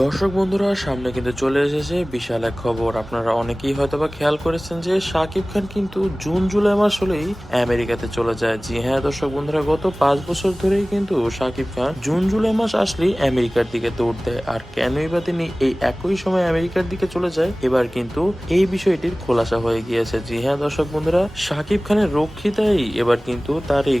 দর্শক বন্ধুরা, সামনে কিন্তু চলে এসেছে বিশাল এক খবর। আপনারা অনেকেই হয়তো বা খেয়াল করেছেন যে শাকিব খান কিন্তু জুন, জুলাই মাস হলেই আমেরিকাতে চলে যায়। জি হ্যাঁ দর্শক বন্ধুরা, গত পাঁচ বছর ধরেই কিন্তু শাকিব খান জুন, জুলাই মাস আসলেই আমেরিকার দিকে দৌড় দেয়। আর কেনই বা তিনি এই একই সময় আমেরিকার দিকে চলে যায়, এবার কিন্তু এই বিষয়টির খোলাসা হয়ে গিয়েছে। জি হ্যাঁ দর্শক বন্ধুরা, শাকিব খানের রক্ষিতাই এবার কিন্তু তার এই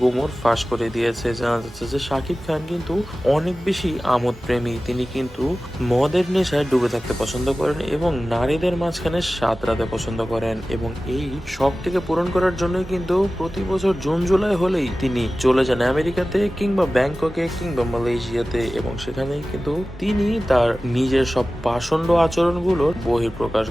গোমর ফাঁস করে দিয়েছে। জানা যাচ্ছে যে শাকিব খান কিন্তু অনেক বেশি আমোদ প্রেমী তিনি কিন্তু মদের নেশায় ডুবে থাকতে পছন্দ করেন এবং নারীদের মাঝখানে সাঁতরাতে পছন্দ করেন এবং এই শখটিকে পূরণ করার জন্যই কিন্তু প্রতি বছর জুন, জুলাই হলেই তিনি চলে যান আমেরিকাতে কিংবা ব্যাংককে কিংবা মালয়েশিয়াতে এবং সেখানেই কিন্তু তিনি তার নিজের সব পাষণ্ড আচরণগুলোর বহিঃপ্রকাশ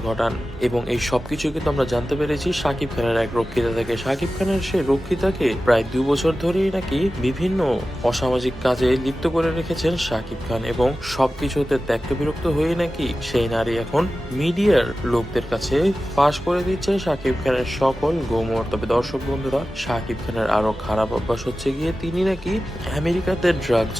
ঘটান এবং এই সবকিছু কিন্তু আমরা জানতে পেরেছি শাকিব খানের এক রক্ষিতা থেকে। শাকিব খানের সে রক্ষিতাকে প্রায় দু বছর ধরেই নাকি বিভিন্ন অসামাজিক কাজে লিপ্ত করে রেখেছেন শাকিব খান এবং সবকিছুতে ত্যাক্ত বিরক্ত হয়ে নাকি সেই নারী এখন মিডিয়ার লোকদের কাছে পাশ করে দিচ্ছে। শাকিব খানের সকল গোমর। তবে দর্শক বন্ধুরা, শাকিব খানের আরও খারাপ অভ্যাস হচ্ছে গিয়ে তিনি নাকি আমেরিকাতে ড্রাগস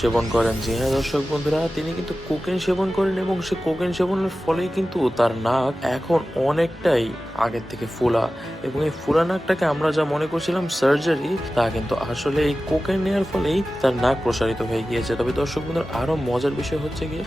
সেবন করেন। যে হ্যাঁ দর্শক বন্ধুরা, তিনি কিন্তু কোকেন সেবন করেন এবং সে কোকেন সেবনের ফলে কিন্তু তার নাক এখন অনেকটাই আগের থেকে ফোলা এবং এই ফোলা নাকটাকে আমরা যা মনে করছিলাম সার্জারি, তা কিন্তু আসলে এই কোকেন নেওয়ার ফলেই তার নাক প্রসারিত হয়ে গিয়েছে। তবে দর্শক বন্ধুরা, আরও মজার বিষয় হচ্ছে গিয়ে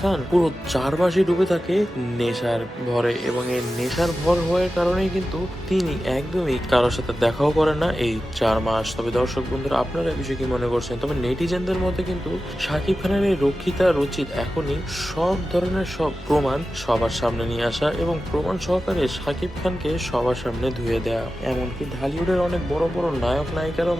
খান পুরো চার মাসই ডুবে থাকে নেশার ভরে এবং এই নেশার ভর হওয়ার কারণেই কিন্তু তিনি একদমই কারোর সাথে দেখাও করেন না এই চার মাস। তবে দর্শক বন্ধুরা, আপনারা বিষয়ে কি মনে করছেন? তবে নেটিজেনদের মধ্যে কিন্তু শাকিব খানের এই রক্ষিতা রচিত এখনই সব ধরনের সব প্রমাণ সবার সামনে নিয়ে আসা এবং প্রমাণ সহকারে শাকিব খানকে সবার সামনে ধুয়ে দেয়া। এমনকি ঢালিউডের অনেক বড় বড় নায়ক নায়িকারাও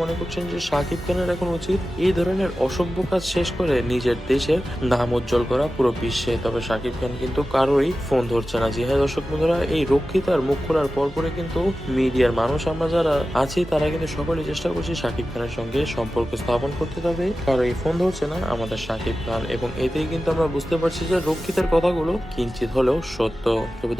মনে করছেন যে শাকিব খানের এখন উচিত এই ধরনের অসভ্য কাজ শেষ করে নিজের দেশের নাম উজ্জ্বল করা পুরো বিশ্বে, তবে শাকিব খান কিন্তু কারোই ফোন ধরছে না। জি হ্যাঁ দর্শক বন্ধুরা, এই রক্ষিতার মুখ খোলার পরপরে কিন্তু মিডিয়ার মানুষ, আমরা যারা আছি, তারা কিন্তু সকলে চেষ্টা করছি শাকিব খানের সঙ্গে সম্পর্ক স্থাপন করতে, তবে কারও এই ফোন ধরছে না আমাদের শাকিব খান। এবং এতেই কিন্তু আমরা বুঝতে পারছি যে রক্ষিতার কথাগুলো কিঞ্চিত হলেও সত্য। তবে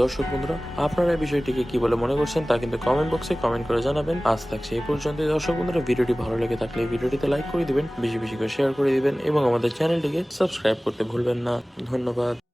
দর্শক বন্ধুরা, আপনারা এই বিষয়টিকে কি বলে মনে করছেন তা কিন্তু কমেন্ট বক্সে কমেন্ট করে জানাবেন। আজ থাকছে এই পর্যন্ত দর্শক বন্ধুরা, ভিডিওটি ভালো লেগে থাকলে ভিডিওটিতে লাইক করে দিবেন, বেশি বেশি করে শেয়ার করে দিবেন, এবং আমাদের চ্যানেলটিকে সাবস্ক্রাইব করতে ভুলবেন না। ধন্যবাদ।